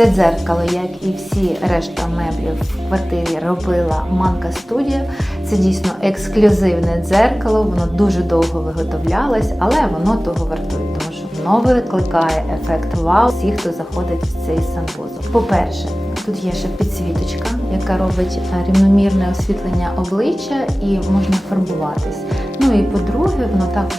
Це дзеркало, як і всі решта меблів в квартирі робила Манка Студіо. Це дійсно ексклюзивне дзеркало, воно дуже довго виготовлялось, але воно того вартує, тому що воно викликає ефект вау всіх, хто заходить в цей санвузол. По-перше, тут є ще підсвіточка, яка робить е, рівномірне освітлення обличчя і можна фарбуватись. Ну і по-друге, воно також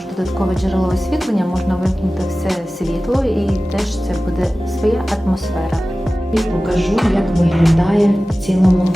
додаткове джерело освітлення, можна вимкнути все світло і теж це буде своя атмосфера. І покажу, як виглядає в цілому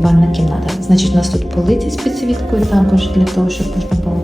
ванна кімната. Значить, у нас тут полиці з підсвіткою, також для того, щоб можна було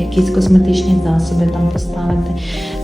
якісь косметичні засоби там поставити.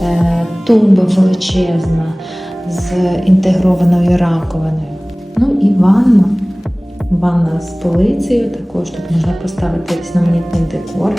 Е, Тумба величезна з інтегрованою раковиною. Ну і ванна. Ванна з полицею, також тут можна поставити різноманітний декор.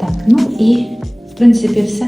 Так, ну і в принципі все.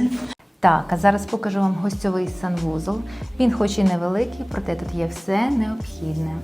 Так, а зараз покажу вам гостьовий санвузол. Він хоч і невеликий, проте тут є все необхідне.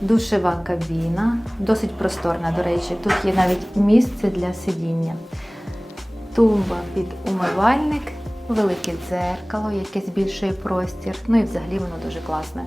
Душева кабіна, досить просторна, до речі. Тут є навіть місце для сидіння. Тумба під умивальник, велике дзеркало, яке збільшує простір. Ну і взагалі воно дуже класне.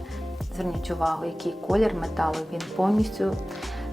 Зверніть увагу, який колір металу, він повністю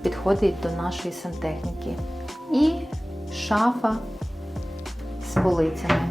підходить до нашої сантехніки. І шафа з полицями.